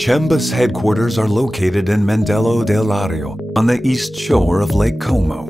CEMB's headquarters are located in Mandello del Lario on the east shore of Lake Como.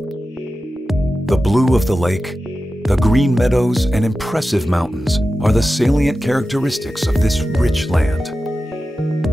The blue of the lake, the green meadows, and impressive mountains are the salient characteristics of this rich land.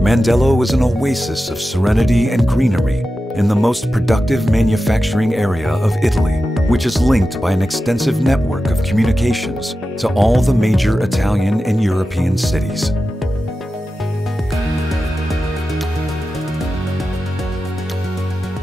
Mandello is an oasis of serenity and greenery in the most productive manufacturing area of Italy, which is linked by an extensive network of communications to all the major Italian and European cities.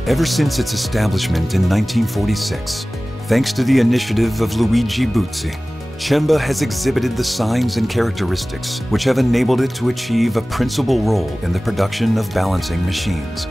Ever since its establishment in 1946, thanks to the initiative of Luigi Buzzi, CEMB has exhibited the signs and characteristics which have enabled it to achieve a principal role in the production of balancing machines.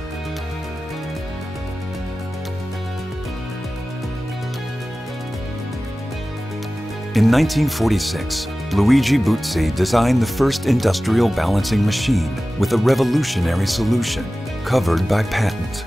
In 1946, Luigi Buzzi designed the first industrial balancing machine with a revolutionary solution covered by patent.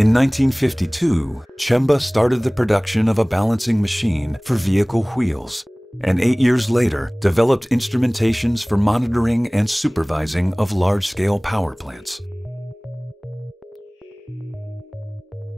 In 1952, CEMB started the production of a balancing machine for vehicle wheels, and eight years later developed instrumentations for monitoring and supervising of large-scale power plants.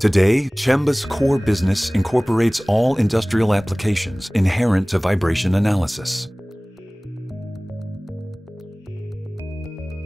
Today, CEMB's core business incorporates all industrial applications inherent to vibration analysis.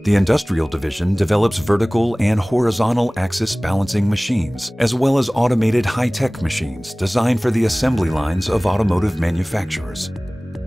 The Industrial Division develops vertical and horizontal axis balancing machines, as well as automated high-tech machines designed for the assembly lines of automotive manufacturers.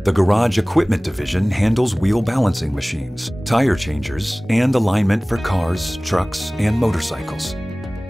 The Garage Equipment Division handles wheel balancing machines, tire changers, and alignment for cars, trucks, and motorcycles.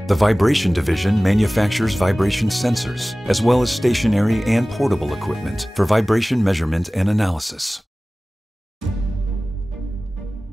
The Vibration Division manufactures vibration sensors, as well as stationary and portable equipment for vibration measurement and analysis.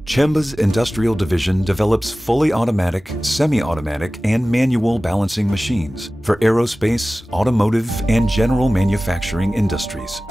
CEMB's Industrial Division develops fully automatic, semi-automatic, and manual balancing machines for aerospace, automotive, and general manufacturing industries.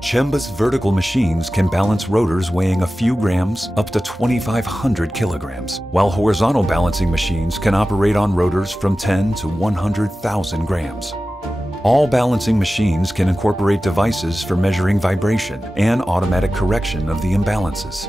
CEMB's vertical machines can balance rotors weighing a few grams up to 2,500 kilograms, while horizontal balancing machines can operate on rotors from 10 to 100,000 grams. All balancing machines can incorporate devices for measuring vibration and automatic correction of the imbalances.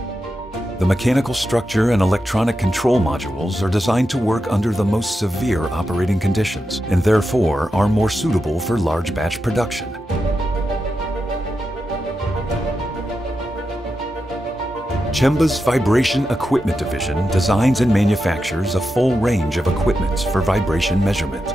The mechanical structure and electronic control modules are designed to work under the most severe operating conditions and therefore are more suitable for large batch production. CEMB's Vibration Equipment Division designs and manufactures a full range of equipments for vibration measurement.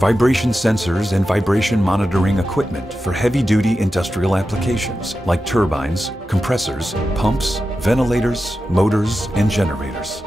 Vibration sensors and vibration monitoring equipment for heavy-duty industrial applications like turbines, compressors, pumps, ventilators, motors, and generators.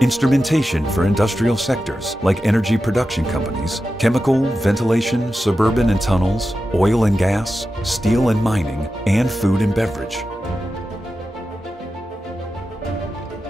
Instrumentation for industrial sectors like energy production companies, chemical, ventilation, suburban and tunnels, oil and gas, steel and mining, and food and beverage.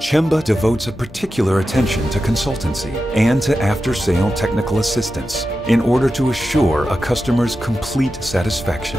CEMB devotes a particular attention to consultancy and to after-sale technical assistance in order to assure a customer's complete satisfaction.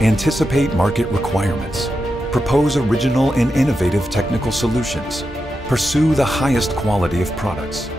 Anticipate market requirements. Propose original and innovative technical solutions. Pursue the highest quality of products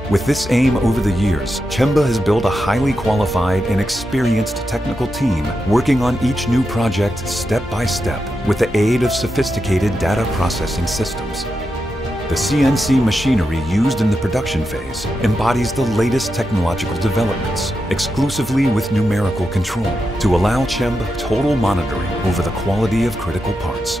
with this aim over the years, CEMB has built a highly qualified and experienced technical team working on each new project step by step with the aid of sophisticated data processing systems. The CNC machinery used in the production phase embodies the latest technological developments, exclusively with numerical control, to allow CEMB total monitoring over the quality of critical parts.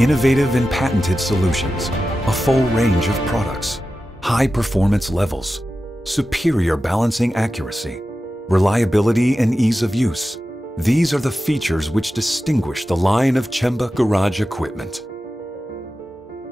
Innovative and patented solutions, a full range of products, high performance levels, superior balancing accuracy, reliability and ease of use. These are the features which distinguish the line of CEMB garage equipment.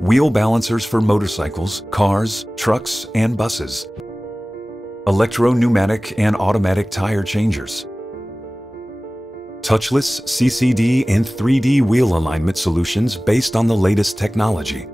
Wheel balancers for motorcycles, cars, trucks, and buses. Electro-pneumatic and automatic tire changers. Touchless CCD and 3D wheel alignment solutions based on the latest technology.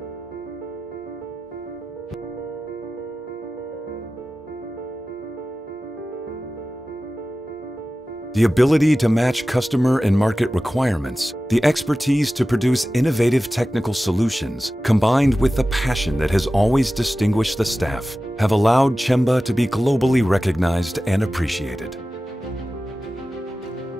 The ability to match customer and market requirements, the expertise to produce innovative technical solutions, combined with the passion that has always distinguished the staff, have allowed CEMB to be globally recognized and appreciated.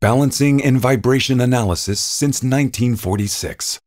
Balancing and vibration analysis since 1946.